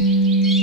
Música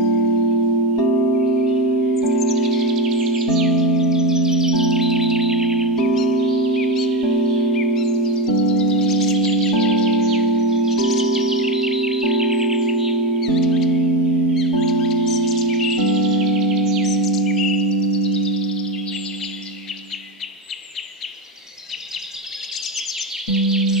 Música